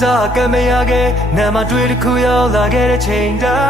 စိတ်တစားကမရခဲ့နာမတွေ့တစ်ခုရောက်လာခဲ့တဲ့ချိန်တို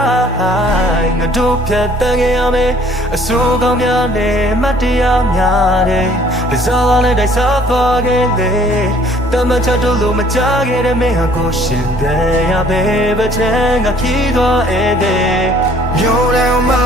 င်းငါတို့ဖြတ်တန်းခဲ့ရမယ်အစိုးကောင်းများနဲ့မတ်တရားများတယ်ဒီစားလာနဲ့တိုက်စားသွားခဲ့လေတမချတ်တို့လိုမကြခဲ့တဲ့မင်းဟာကိုရှင်တဲ့ရပဲပဲချမ်းကခီးသွားတဲ့မြို့ထဲမှာ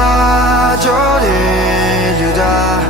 ကြောတယ်လူသား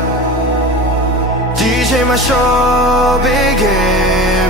ဒီချိန်မှာရှော့ပေးခဲ့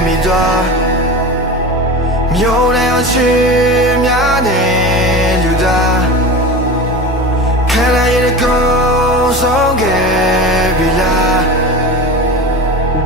မိသွား မြို့ထဲအောင်ချင်များနေလူသားခံရတဲ့ကောင်းဆုံးခဲ့ပြီလား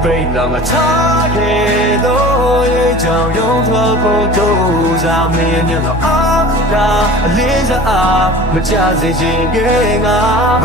ပိတ်လာမထားခဲ့တော့ရဲ့ကြောင့်ရုံထွက်ဖို့တို့စားမင်းမျက်နှာအားသာအလေးစားအားမကြစေချင်ခဲ့ငါ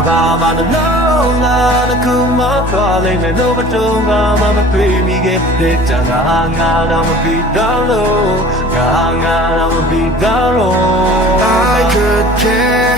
ဘာမှမ လုံးလာတခုမှသွားလိမ့်မယ်လို့မတုံးကမှမတွေ့မိခဲ့တဲ့တန်ငါငါတော့မပြီးတော့လို့ငါငါတော့မပြီးတော့လို့ I could care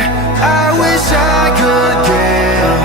I wish I could care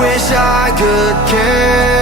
wish I could care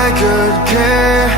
I could care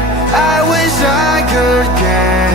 I wish I could care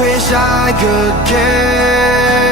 wish I could care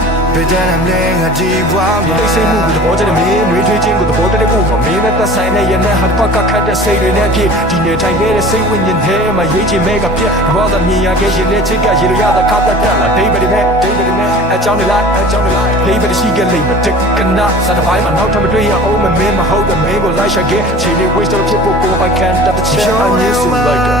But then I'm laying a deep one တိတ်ဆိတ်မှုကိုသဘောကျတဲ့မင်းနှွေးထွေးခြင်းကိုသဘောတတဲ့ကိုမမင်းနဲ့သက်ဆိုင်တဲ့ရတဲ့ဟာတစ်ပတ်ကခတ်တဲ့စိတ်တွေနဲ့ပြည့်ဒီနေထိုင်ခဲ့တဲ့စိတ်ဝိညာဉ်ထဲမှာရေးချင်မဲကပြက်ဘာသာမြင်ရခဲ့ရင်လည်းချစ်ကရေရရတာခတ်တတ်လာဒိဗယ်ဒီမဲ့ဒိဗယ်ဒီမဲ့အကြောင်းတွေလားအကြောင်းတွေလားဒိဗယ်ရှိခဲ့လိမ့်မယ်တက်ကနာစတဲ့ဘိုင်းမှာနောက်ထပ်မတွေ့ရအောင်မမင်းမဟုတ်တဲ့မင်းကိုလိုက်ရှာခဲ့ချီလေး waste ဖြစ်ဖို့ကိုပိုင်ခံတတ်တဲ့ချက်အနည်းစုလိုက်တယ်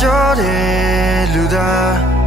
ကြောတယ်လူသား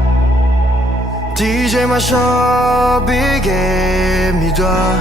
ဒီချိန်မှာရှော့ပေးခဲ့မိသွား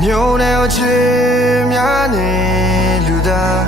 မြို့နယ်ချင်များနေလူသား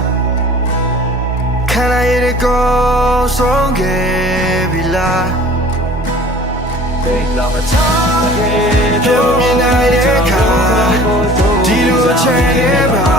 ခံရတဲ့ကောင်းဆုံးခဲ့ပြီလား Take love target ပြုံးမြင်နိုင်တဲ့အခါဒီလိုအချိန်ရဲ့ပါ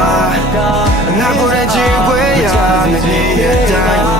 ငါကိုယ်တိုင်ကြည့်ခွဲရတဲ့နေ့ရက်တိုင်း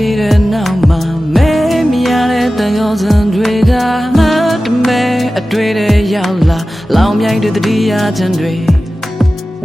ပြီးတဲ့နောက်မှာမဲမရတဲ့တန်ရုံစံတွေကမတ်တမဲအတွေ့တဲ့ရောက်လာလောင်မြိုက်တဲ့တတိယချန်တွေ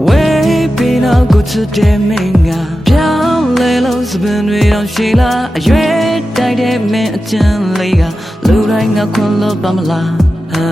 ဝေးပြီးတော့ကိုချစ်တဲ့မင်းကပြောင်းလဲလို့စပင်တွေတော့ရှိလားအရွယ်တိုက်တဲ့မင်းအကျဉ်းလေးကလူတိုင်းကခွန်လို့ပါမလားအာ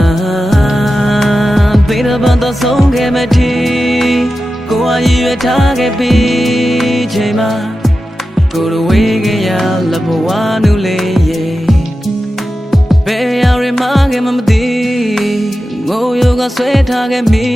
ဘေးတော့တော့ဆုံးခဲ့မတီကိုယ်အရွယ်ထားခဲ့ပြီးချိန်မှာ ကိုယ်ဝေးခဲ့ရလဘဝနုလေးရဲ့ဘယ်ရရမခဲ့မှမသိငိုယောကဆွဲထားခဲ့မိ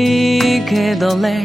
ခဲ့တော့လဲ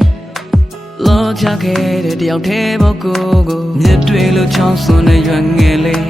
လောချခဲ့တဲ့တယောက်တည်းဘောကိုကိုမြစ်တွေလိုချောင်းစွန်းတဲ့ရွက်ငယ်လေး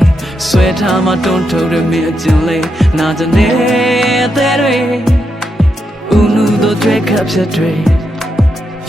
ဆွဲထားမှတွန်းထုတ်တဲ့မြစ်အကျဉ်းလေးနာကြနေအသေးတွေဦးနူတို့တွေခပ်ချက်တွေ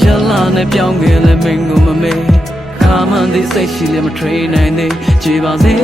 ရလာနဲ့ပြောင်းခဲ့လဲမင်းကိုမမေး ခါမှန်သည်စိတ်ရှိလည်းမထွေးနိုင်သေးကြည်ပါစေ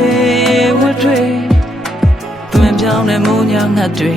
ဝတ်တွေသွင်ပြောင်းတဲ့မုံညာငတ်တွေ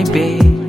more than like babe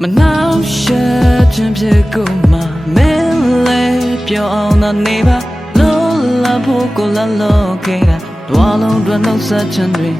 မနှောက်ရှက်ခြင်းဖြစ်ကိုမှမင်းလဲပြောအောင်တော့နေပါလို့လာဖို့ကိုလာလို့ခဲ့တာတွားလုံးတွနှုတ်ဆက်ခြင်းတွေ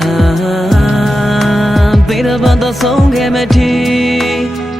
အာဘေးတော့တော့ဆုံးခဲ့မတီ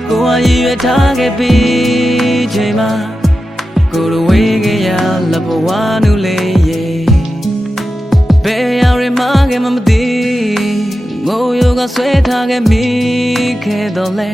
ကိုယ်အရွယ်ထားခဲ့ပြီးချိန်မှာကိုယ်ဝေးခဲ့ရလဘဝနုလေးရဲ့ဘယ်ရရမခဲ့မှမသိ ငိုယောကဆွဲထားခဲ့မိခဲ့တော့လဲ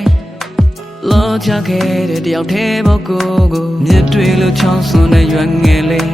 လောချခဲ့တဲ့တယောက်တည်းဘောကိုကိုမြစ်တွေလိုချောင်းစွန်းတဲ့ရွက်ငယ်လေး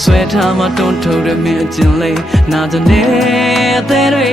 ဆွဲထားမှတွန်းထုတ်တဲ့မင်းအကျဉ်းလေးနာကြနေအသေးတွေ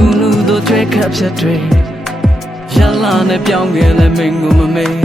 ဦးနူတို့တွေခပ်ချက်တွေရလာနဲ့ပြောင်းခဲ့လဲမင်းကိုမမေး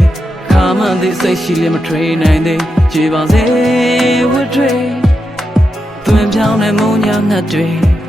ခါမှန်သည်စိတ်ရှိလည်းမထွေးနိုင်သေးကြည်ပါစေဝတ်တွေသွင်ပြောင်းတဲ့မုံညာငတ်တွေတင်း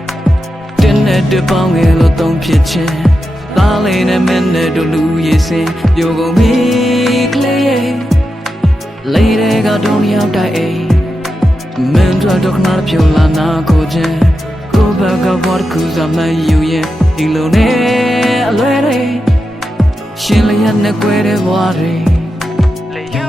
နဲ့တပေါင်းငယ်လို့သုံးဖြစ်ချင်းသားလေးနဲ့မင်းနဲ့တို့လူရည်စင်ပြိုကုန်ပြီကလေးရဲ့လေးတွေကတုံးရောက်တိုက်အိမ်မင်းတို့တော့ခဏပြိုလာနာကိုချင်းကိုဘကဘော်ကူစမယူရင်ဒီလိုနဲ့အလွဲတွေရှင်လျက်နဲ့ကွဲတဲ့ဘွားတွေလေယူ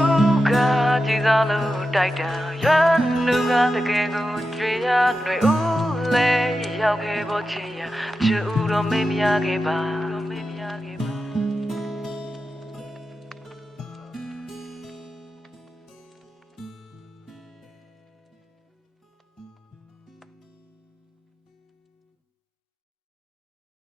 ကကြည်စားလို့တိုက်တာရန်လူကတကယ်ကိုကြွေရຫນွေဦး လေရောက်ခဲ့ဖို့ချင်ရချူတော့မေးမရခဲ့ပါ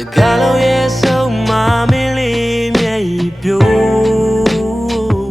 စကားလုံးရဲ့ဆုံးမမင်းလေးမျက်ရည်ပြိုး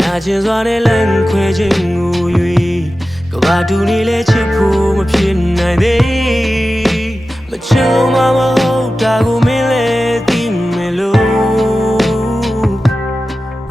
နာကျင်စွာနဲ့လမ်းခွဲခြင်းကို၍ကဘာတူနေလဲချစ်ဖို့မဖြစ်နိုင်သေးမချူမမဟုတ်တာကိုမင်းလည်းသိမယ်လို့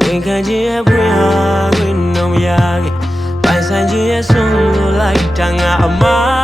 ဝင်ခံခြင်းရဲ့ဖွင့်ဟာခွင့်တော့မရခဲ့ပိုင်ဆိုင်ခြင်းရဲ့ဆုံးလို့လိုက်တာငါအမား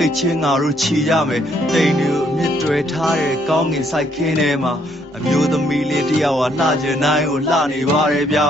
စိတ်ချင်းငါတို့ချီရမယ်တိမ်တွေကိုအမြင့်တွဲထားတဲ့ကောင်းငင်ဆိုင်ခင်းထဲမှာအမျိုးသမီးလေးတစ်ယောက်ဟာလှကျင်နိုင်ကိုလှနေပါတယ်ဗျာ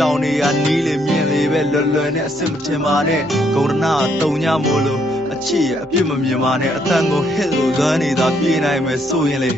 တောင်တွေကနီးလေမြင်လေပဲလွယ်လွယ်နဲ့အစ်မထင်ပါနဲ့ဂုဏနာတုံညမို့လို့အချစ်ရဲ့အပြစ်မမြင်ပါနဲ့အတန်ကိုဟစ်လို့လွမ်းနေတာပြေးနိုင်မယ်ဆိုရင်လေ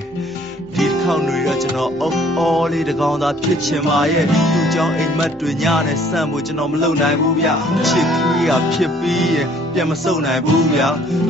ဒီတစ်ခေါက်တွေတော့ကျွန်တော်အော်အော်လေးတကောင်သာဖြစ်ချင်ပါရဲ့သူကြောင့်အိမ်မက်တွေညနဲ့ဆန့်ဖို့ကျွန်တော်မလုပ်နိုင်ဘူးဗျချစ်ခွေးရဖြစ်ပြီးရပြန်မစုံနိုင်ဘူးဗျ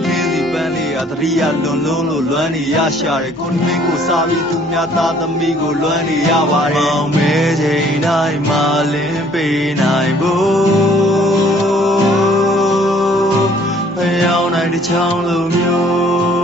ခင်းစီပန်းလေးရတရိယာလွန်လုံးလို့လွမ်းနေရရှာတယ်ကိုနှင်းကိုစားပြီးသူများသားသမီးကိုလွမ်းနေရပါတယ်မောင်မဲချိန်တိုင်းမှာလင်းပေးနိုင်ဖို့ဖျောင်းနိုင်တစ်ချောင်းလိုမျိုး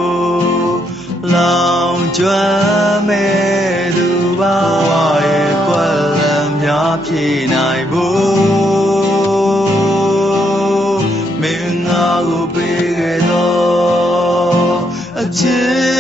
င်ကျွမ်းမဲ့သူပါဝါရဲ့ကွက်လမ်းများဖြေနိုင်ဖို့မင်းငါကိုပေးခဲ့တော့အချစ်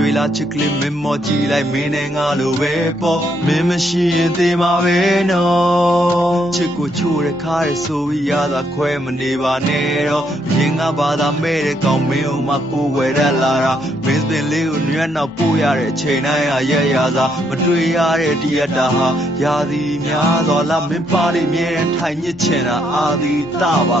တွေ့လာချစ်ကလေးမင်းမောကြည့်လိုက်မင်းနဲ့ငါလိုပဲပေါ့မင်းမရှိရင်သေမှာပဲနော်ချစ်ကိုချိုးရခါရဆိုပြီးရတာခွဲမနေပါနဲ့တော့အရင်ကဘာသာမဲ့တဲ့ကောင်မင်းအောင်မကိုဝယ်ရလာတာမင်းစပင်လေးကိုနွေးနောက်ပို့ရတဲ့အချိန်တိုင်းဟာရက်ရစာမတွေ့ရတဲ့တရတာဟာရာသီ များစွာလာမင်းပါလိမြဲထိုင်ညစ်ချင်တာအာဒီတာပါ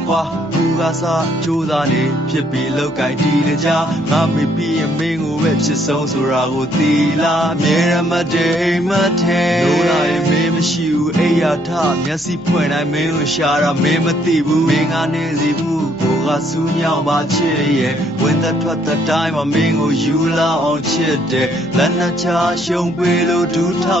ကွာသူကစားကြိုးစားနေဖြစ်ပြီးလောက်ကင်ဒီတကြားငါမေပြီးရင်မင်းကိုပဲဖြစ်ဆုံးဆိုတာကိုသိလားအမြဲတမ်းမတည်းအိမ်မထဲလို့လာရင်မင်းမရှိဘူးအိယာထမျက်စိဖွင့်တိုင်းမင်းကိုရှာတာမင်းမသိဘူးမင်းကနေစီဘူးကိုကစူးညောင်းပါချစ်ရဲ့ဝင်သက်ထွက်သက်တိုင်းမှာမင်းကိုယူလာအောင်ချစ်တယ်လက်နှစ်ချာရှုံပေးလို့ဒူးထော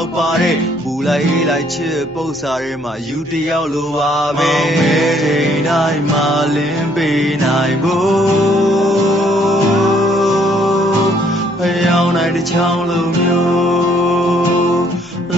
က်ပါတဲ့ပူလိုက်အေးလိုက်ချစ်ပုတ်စာထဲမှာယူတယောက်လိုပါပဲမဲချိန်တိုင်းမှာလင်းပေးနိုင်ဖို့ဖျောင်းနိုင်တဲ့ချောင်းလိုမျိုး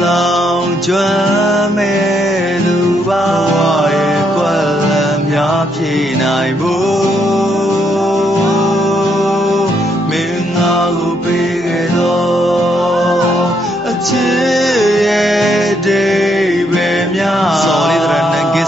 လောင်ကျွမ်းမဲ့လူပါဝါရဲ့ကွက်လမ်းများဖြေနိုင်ဖို့မင်းငါကိုပေးခဲ့တော့အချစ်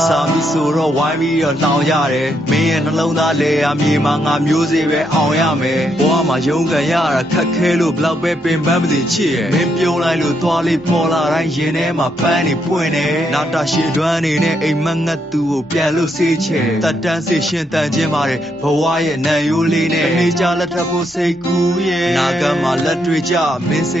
some ဆိုတော့ဝိုင်းပြီးတော့လောင်ရတယ်မင်းရဲ့နှလုံးသားလေအမြေမှာငါမျိုးစေ့ပဲအောင်ရမယ်ဘဝမှာရုန်းကန်ရတာခက်ခဲလို့ဘလောက်ပဲပင်ပန်းမသိချစ်ရဲ့မင်းပြုံးလိုက်လို့သွားလေးပေါ်လာတိုင်းရင်ထဲမှာပန်းနေပွင့်နေနာတာရှည်တွမ်းနေနဲ့အိမ်မက်ငတ်သူကိုပြန်လို့ဆေးချေတတ်တန်းစေရှင်တန်ခြင်းပါတယ်ဘဝရဲ့နံရိုးလေးနဲ့အနေချလက်ထပ်ဖို့စိတ်ကူးရဲ့နာကမှာလက်တွေကြမင်းစိ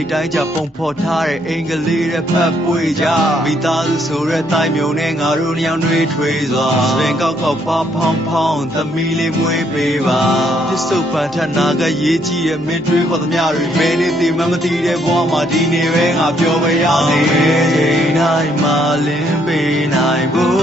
တ်တိုင်းကြပုံဖော်ထားတဲ့အင်္ဂလိပ်ရဲ့ဖတ်ပွေကြမိသားစုဆိုတဲ့တိုင်းမြုံနဲ့ငါတို့ညောင်တွေထွေးစွာစပင်ကောက်ကောက်ပါဖောင်းဖောင်းသမီးလေးမွေးပေးပါပစ္စုပန်ထနာကရေးကြည့်ရဲ့မင်းတွေးခေါ်သမျှတွေဘယ်နေသိမှမသိတဲ့ဘဝမှာဒီနေပဲငါပြောမရသေးချိန်တိုင်းမှာလင်းပေးနိုင်ဖို့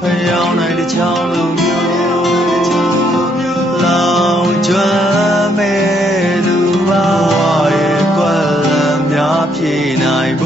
ဖျောင်းနိုင်တဲ့ချောင်းလိုမျိုးလောင်ကျွမ်းမဲ့လူပါရဲ့ကွက်လမ်းများဖြေနိုင်ဖို့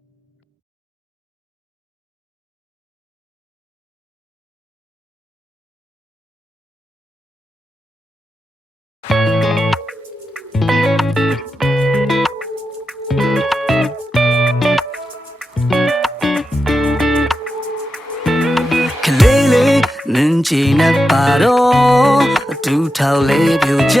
ချင်နဲ့ပါတော့ဒူထောက်လေးပြူကြ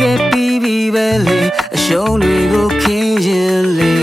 ခဲ့ပြီးပြီပဲလေအရှုံးတွေကိုခင်းရင်လေ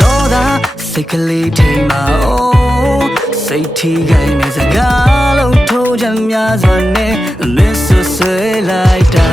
တော့သာစိတ်ကလေးထိန်မှာအိုးစိတ်ထိခိုင်နေစကားလုံးထိုးချင်များစွာနဲ့လင်းဆွဆွဲလိုက်တာ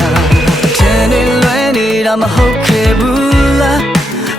ချင်နေလွယ်နေတာမဟုတ်ခဲ့ဘူးလား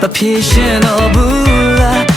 မဖြေရှင်းတော့ဘူးလားအ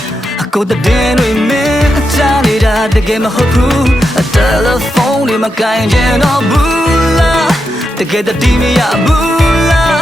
ကိုတတဲ့တွေမင်းအချနေတာတကယ်မဟုတ်ဘူးအတယ်လီဖုန်းတွေမကင်ချင်တော့ဘူးလားတကယ်တတိမရဘူးလား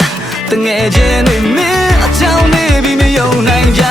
တငယ်ချင်းတွေမင်းအချောင်းနေပြီးမယုံနိုင်ကြ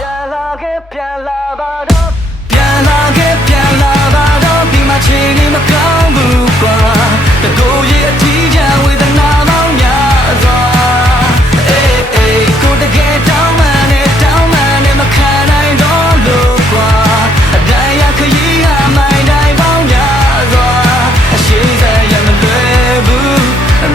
ပြန်လာခဲ့ပြန်လာပါတော့ပြန်လာခဲ့ပြန်လာပါတော့ဒီမှာချင်နေမကောင်းဘူးကွာတကိုယ်ရဲ့အထီးချဝေဒနာမောင်းများစွာအေးအေးကိုတကယ်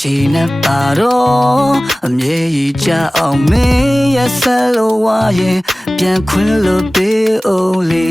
ချင်နဲ့ပါတော့အမြဲကြီးကြအောင်မင်းရဲ့ဆက်လို့ဝါရင်ပြန်ခွင့်လို့ပေးအောင်လေ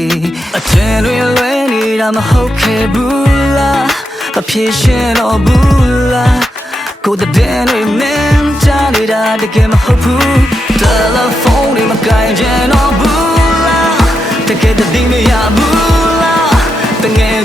အထင်တွေလွဲနေတာမဟုတ်ခဲ့ဘူးလားအဖြေရှင်းတော့ဘူးလားကိုယ်တဲ့တွေမင်းချနေတာတကယ်မဟုတ်ဘူးတယ်လီဖုန်းတွေမကင်ချင်တော့ဘူးလားတကယ်တည်းမရဘူးလားတငယ်